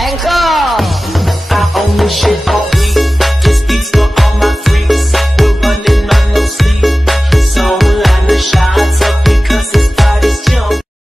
Ankle. I own this shit all